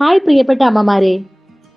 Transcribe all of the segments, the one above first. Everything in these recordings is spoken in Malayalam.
ഹായ് പ്രിയപ്പെട്ട അമ്മമാരെ.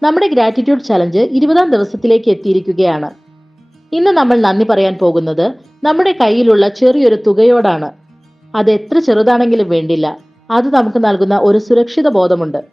നമ്മുടെ ഗ്രാറ്റിറ്റ്യൂഡ് ചലഞ്ച് ഇരുപതാം ദിവസത്തിലേക്ക് എത്തിയിരിക്കുകയാണ്. ഇന്ന് നമ്മൾ നന്ദി പറയാൻ പോകുന്നത് നമ്മുടെ കയ്യിലുള്ള ചെറിയൊരു തുകയോടാണ്. അത് എത്ര ചെറുതാണെങ്കിലും വേണ്ടില്ല. അത് നമുക്ക് നൽകുന്ന ഒരു സുരക്ഷിത ബോധമുണ്ട്.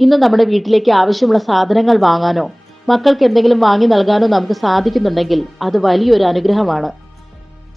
ഇന്ന് നമ്മുടെ വീട്ടിലേക്ക് ആവശ്യമുള്ള സാധനങ്ങൾ വാങ്ങാനോ മക്കൾക്ക് എന്തെങ്കിലും വാങ്ങി നൽകാനോ നമുക്ക് സാധിക്കുന്നുണ്ടെങ്കിൽ അത് വലിയൊരു അനുഗ്രഹമാണ്.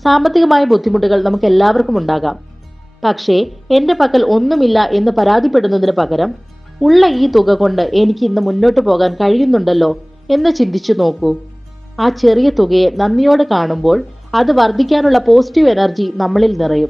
സാമ്പത്തികമായ ബുദ്ധിമുട്ടുകൾ നമുക്ക് എല്ലാവർക്കും ഉണ്ടാകാം. പക്ഷേ എന്റെ പക്കൽ ഒന്നുമില്ല എന്ന് പരാതിപ്പെടുന്നതിന് പകരം ഉള്ള ഈ തുക കൊണ്ട് എനിക്ക് ഇന്ന് മുന്നോട്ട് പോകാൻ കഴിയുന്നുണ്ടല്ലോ എന്ന് ചിന്തിച്ചു നോക്കൂ. ആ ചെറിയ തുകയെ നന്ദിയോടെ കാണുമ്പോൾ അത് വർദ്ധിക്കാനുള്ള പോസിറ്റീവ് എനർജി നമ്മളിൽ നിറയും.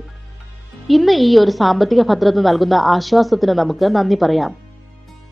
ഇന്ന് ഈ ഒരു സാമ്പത്തിക ഭദ്രത നൽകുന്ന ആശ്വാസത്തിന് നമുക്ക് നന്ദി പറയാം.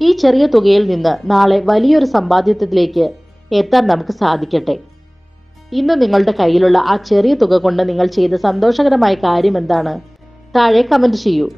ഈ ചെറിയ തുകയിൽ നിന്ന് നാളെ വലിയൊരു സമ്പാദ്യത്തിലേക്ക് എത്താൻ നമുക്ക് സാധിക്കട്ടെ. ഇന്ന് നിങ്ങളുടെ കയ്യിലുള്ള ആ ചെറിയ തുക കൊണ്ട് നിങ്ങൾ ചെയ്ത സന്തോഷകരമായ കാര്യം എന്താണ്? താഴെ കമന്റ് ചെയ്യൂ.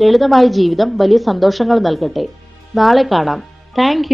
ലളിതമായ ജീവിതം വലിയ സന്തോഷങ്ങൾ നൽകട്ടെ. നാളെ കാണാം. താങ്ക്